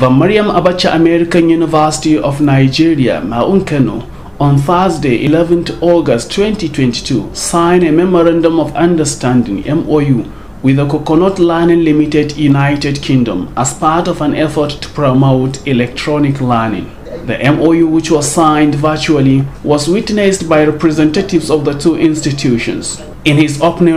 The Maryam Abacha American University of Nigeria, Kano, on Thursday, 11th August 2022, signed a Memorandum of Understanding MOU with the Coconut Learning Limited United Kingdom as part of an effort to promote electronic learning. The MOU, which was signed virtually, was witnessed by representatives of the two institutions. In his opening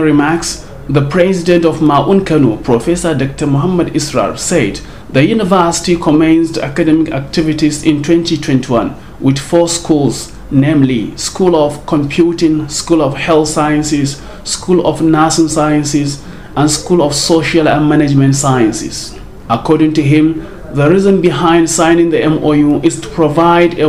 remarks, the president of MAAUN Kano, Professor Dr. Mohammad Israr, said the university commenced academic activities in 2021 with four schools, namely School of Computing, School of Health Sciences, School of Nursing Sciences, and School of Social and Management Sciences. According to him, the reason behind signing the MOU is to provide a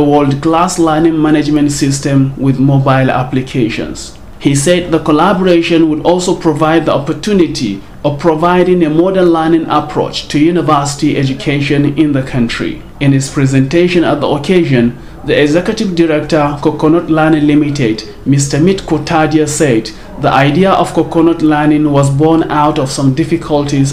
world-class learning management system with mobile applications. He said the collaboration would also provide the opportunity of providing a modern learning approach to university education in the country. In his presentation at the occasion, the Executive Director, Coconut Learning Limited, Mr. Meet Kotadia said the idea of coconut learning was born out of some difficulties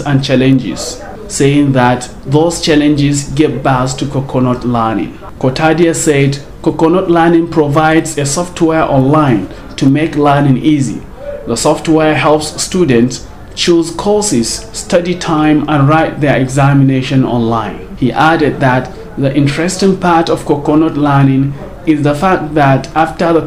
and challenges, saying that those challenges gave birth to coconut learning. Kotadia said coconut learning provides a software online to make learning easy. The software helps students choose courses, study time, and write their examination online. He added that the interesting part of coconut learning is the fact that after the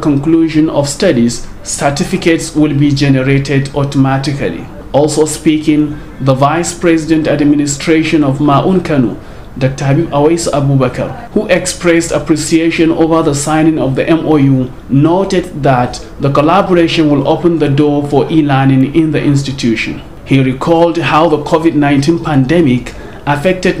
conclusion of studies, certificates will be generated automatically. Also speaking, the Vice President Administration of MAAUN Kano Dr. Habib Awais Abubakar, who expressed appreciation over the signing of the MOU, noted that the collaboration will open the door for e-learning in the institution. He recalled how the COVID-19 pandemic affected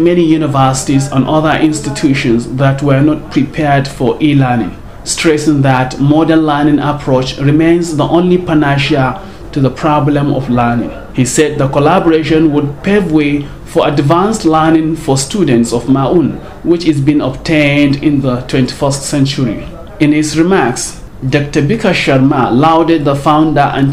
many universities and other institutions that were not prepared for e-learning, stressing that modern learning approach remains the only panacea to the problem of learning. He said the collaboration would pave way for advanced learning for students of MAAUN, which is being obtained in the 21st century. In his remarks, Dr. Bika Sharma lauded the founder and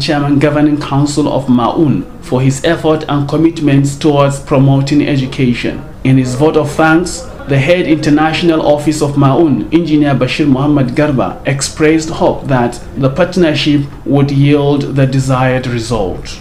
chairman governing council of MAAUN for his effort and commitments towards promoting education. In his vote of thanks, the head international office of MAAUN, engineer Bashir Muhammad Garba, expressed hope that the partnership would yield the desired result.